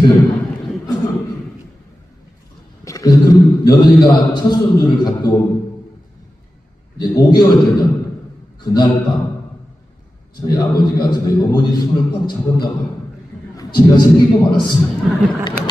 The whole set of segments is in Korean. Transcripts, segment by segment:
같아요. 그래서 그 며느리가 첫 손주를 갖고 이제 5개월 되면 그날 밤 저희 아버지가 저희 어머니 손을 꽉 잡았나 봐요. 제가 생기고 말았어요.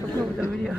저거보다 의리야.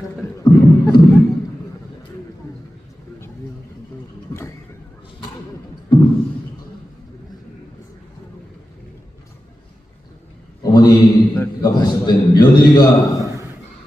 어머니가 봤을 때는 며느리가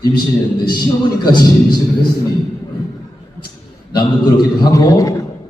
임신했는데 시어머니까지 임신을 했으니 남도 그렇기도 하고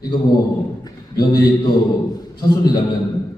이거 뭐 며느리 또 첫손이라면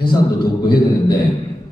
해산도 돕고 해야 되는데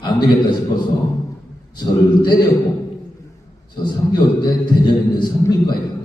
안 되겠다 싶어서 저를 때려고 저 3개월 때 대전에 있는 산부인과에 갔어요.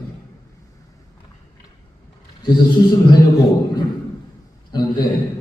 그래서 수술을 하려고 하는데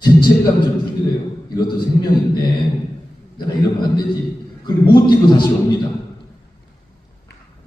죄책감 좀 들더래요. 이것도 생명인데 내가 이러면 안 되지. 그리고 못 뛰고 다시 옵니다.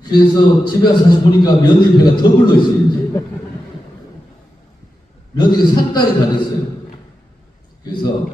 그래서 집에 와서 다시 보니까 며느리 배가 더 불러 있어요, 이제. 며느리가 산 달이 다 됐어요. 그래서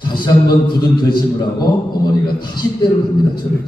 다시 한번 굳은 결심을 하고 어머니가 다시 때려 갑니다, 저를.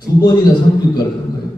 두 번이나 산부인과를 간 거예요.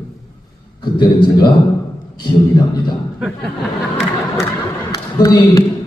그때는 제가 기억이 납니다. 그러니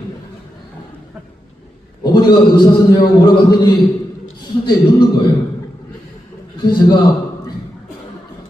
어머니가 의사 선생님하고 뭐라고 하더니 수술대에 눕는 거예요. 그래서 제가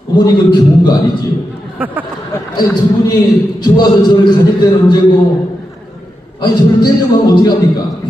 어머니 그 좋은 거 아니지요? 아니 두 분이 좋아서 저를 가질 때는 언제고 아니 저를 때리려고 하면 어떻게 합니까?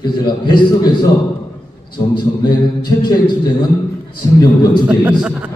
그래서 제가 뱃속에서 정청래 최초의 투쟁은 생명과 투쟁이었습니다.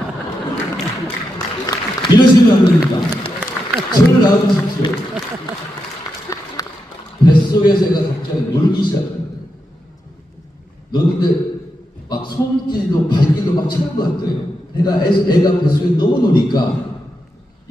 이러시면 안 됩니다. 저를 낳아주십시오. 뱃속에서 애가 갑자기 놀기 시작합니다. 노는데 막 손길도 발길도 막 차는 것 같아요. 애- 애가 뱃속에 노니까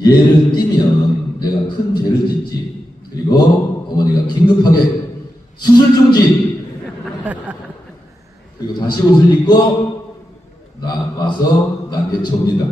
얘를 띄면 내가 큰 죄를 짓지. 그리고 어머니가 긴급하게 수술 중지! 그리고 다시 옷을 입고 나 와서 나한테 줍니다.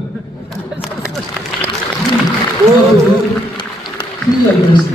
큰일 날 뻔했습니다.